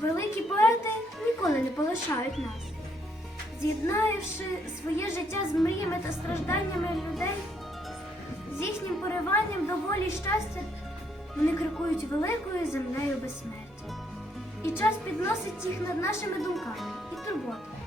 Великі поети ніколи не полишають нас. З'єднаючи своє життя з мріями та стражданнями людей, з їхнім пориванням до волі й щастя, вони крокують великою землею безсмертя. І час підносить їх над нашими думками і турботами,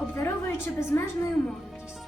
обдаровуючи безмежною молодістю.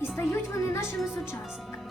І стають вони нашими сучасниками,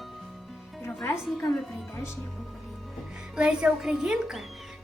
ровесниками прийдешніх поколінь. Леся Українка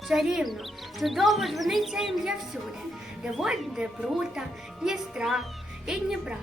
чарівно, чудово дзвониться ім'я всюди, де воль, де прута, Дністра і Дніпра.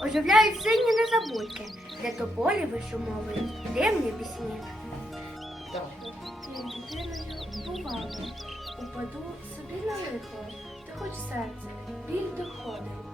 Оживляють сині незабудки, де тополі вишумовують дивні пісні. дитиною бувало, упаду собі на лихо, та хоч серце біль доходив.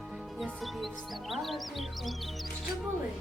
Я собі вставала тихо, що були,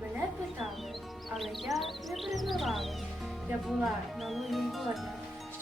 мене питали, але я не признавала. Я була на луні годна,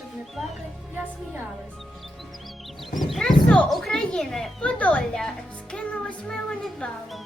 щоб не плакать, я сміялась. Красо України, Подолля, скинулось мило недбало.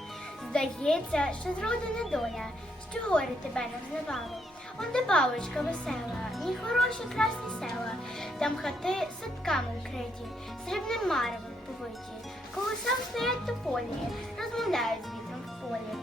Здається, що зроди недоля, що горе тебе не взливало. Он де бабочка весела, і хороші красні села, там хати садками вкриті, срібним маревом повиті. Колосам стоять тополі, розмовляють з вітром в полі.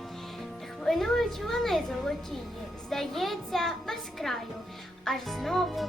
Хвилюють вони золотії, здається, без краю, аж знову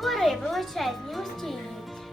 пори величезні густії,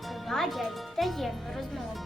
провадять таємну розмову.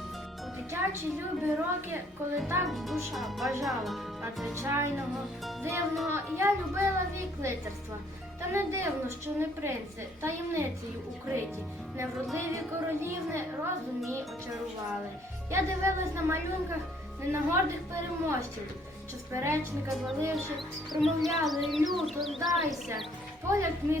У дитячі любі роки, коли так душа бажала надзвичайного, дивного, я любила вік лицарства. Та не дивно, що не принци, таємницею укриті, невродливі королівни розум мій очарували. Я дивилась на малюнках не на гордих переможців, що сперечника зваливши, промовляли люто, здайся. Погляд мій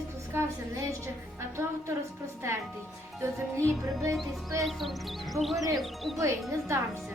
спускався нижче, а тобто розпростертий. До землі прибитий списом, говорив, убий, не здамся.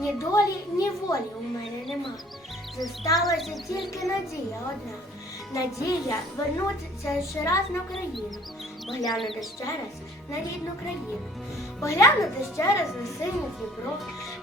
Ні долі, ні волі у мене нема. Зосталася тільки надія одна. Надія вернутися ще раз на Україну, поглянути ще раз на рідну країну, поглянути ще раз на синє Дніпро,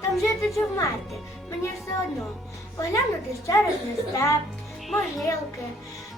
там жити чи вмерти, мені все одно. Поглянути ще раз на степ, могилки,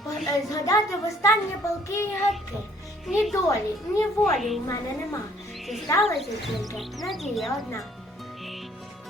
е, згадати востаннє полки і гадки. Ні долі, ні волі у мене нема. Зосталася тільки надія одна.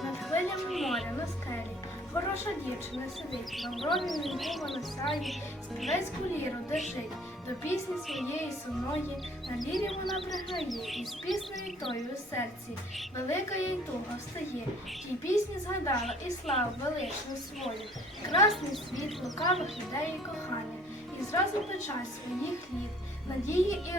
Над хвилями моря на скелі хороша дівчина сидить, на броні нікого на саді, співецьку ліру держить, до пісні своєї сумної, на лірі вона приграє, і з піснею тою у серці, велика їй туга встає, тій пісні згадала і славу величну свою, красний світ, лукавих ідей і кохання, і зразу печаль своїх літ, надії і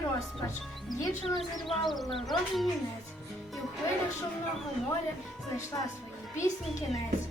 розпач, дівчина зірвала лавровий вінець, і у хвилях шумного моря знайшла свої пісні кінець.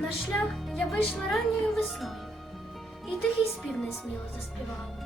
На шлях я вийшла ранньою весною, і тихий спів несміло заспівала.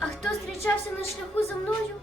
А хто зустрічався на шляху за мною,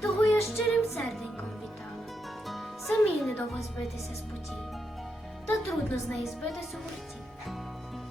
того я щирим серденьком вітала. Самій недовго збитися з путі, та трудно з неї збитись у гурті.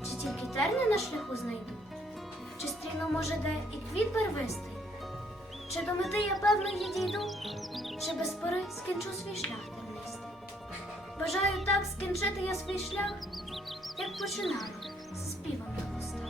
Чи тільки терни на шляху знайду, чи стріну, може, де і квіт барвистий, чи до мети я певно їй дійду, скінчити я свій шлях, як починала з співом на устах.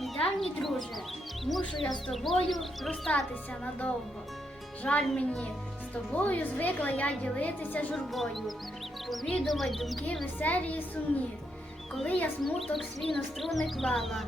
Мій давній друже, мушу я з тобою розстатися надовго. Жаль мені, з тобою звикла я ділитися журбою, повідувати думки веселі і сумні, коли я смуток свій на струни клала.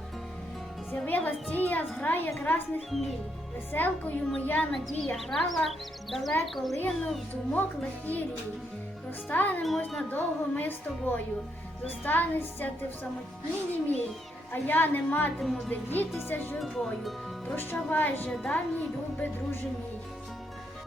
З'явилась тія зграя красних мрій, веселкою моя надія грала, далеко линув думок легкий рій. Розстанемось надовго ми з тобою, зостанешся ти в самотній мій, а я не матиму де дітися живою. Прощавай же, давній любий друже мій.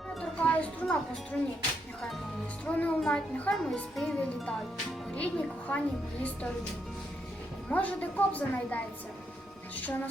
Я торкаю струна по струні, нехай мої струни лунають, нехай мої співи літають, у рідній коханій моїй стороні. Може де кобза знайдеться, що на,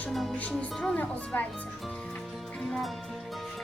що на гучні струни озветься, на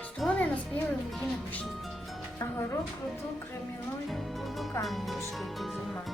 струни на співи мої не пишні. На гору круту креміною буду камінь важкий підіймати.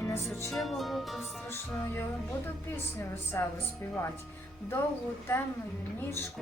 І несучи волоку страшною, буду пісню веселу співати. Довгу темною нічку,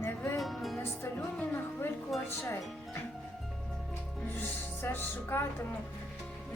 не видно, не столю ні на хвильку очей. Все ж шукатиму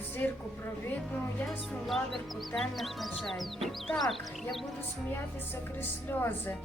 зірку провідну, ясну ладерку темних ночей. Так, я буду сміятися крізь сльози,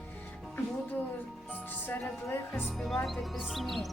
буду серед лиха співати пісні.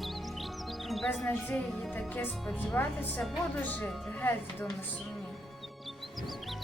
Без надії таке сподіватися, буду жити, геть думи сумні.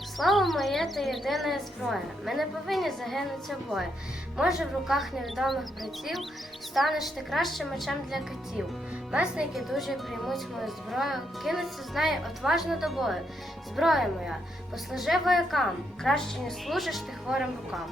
Слава моє та єдина зброя. Ми не повинні загинути обоє. Може, в руках невідомих братів станеш ти кращим мечем для китів. Месники дуже приймуть мою зброю, кинуться з нею отважно до бою. Зброя моя, послужи воякам, краще не служиш ти хворим рукам.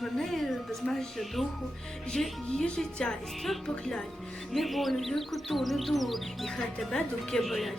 Змени безмежжя духу, її життя і страх поглянь, неволю, гіркоту, недугу, і хай тебе думки болять.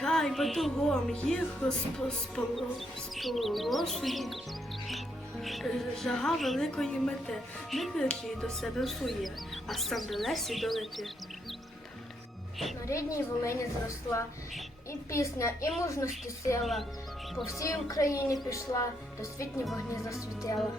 Хай батогом їх сполосує жага великої мети, не кричи до себе своє, а сам до лесі долети. На рідній Волині зросла і пісня, і мужності сила. По всій Україні пішла, до світні вогні засвітила.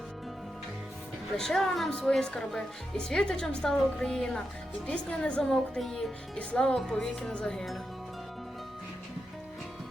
Лишила нам свої скарби, і світочем стала Україна, і пісня не замовкне її, і слава повіки не загине.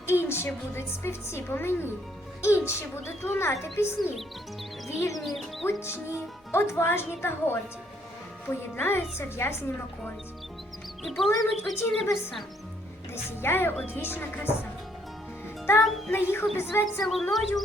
Інші будуть співці по мені, інші будуть лунати пісні. Вільні, гучні, одважні та горді, поєднаються в яснім акорді і полинуть у ті небеса, де сіяє одвічна краса. Там на їх обізветься луною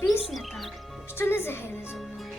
пісня та, що не загине зо мною.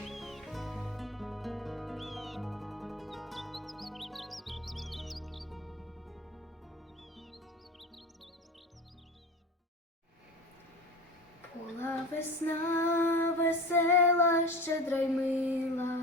Весна весела, щедра й мила,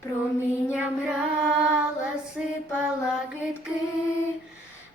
промінням грала, сипала квітки,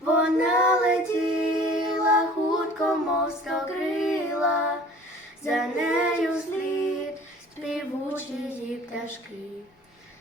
вона летіла хутко, мов крила, за нею слід співучі пташки.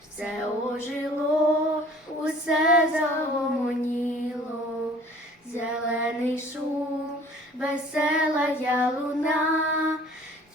Все ожило, усе загомоніло, зелений шум, весела я луна,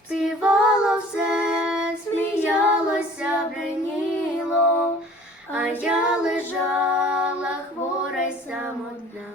співало все, сміялося, бриніло, а я лежала хвора й самотна.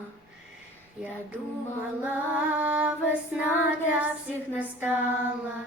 Я думала, весна для всіх настала,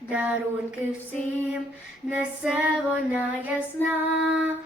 дарунки всім несе вона ясна.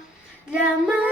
Для мене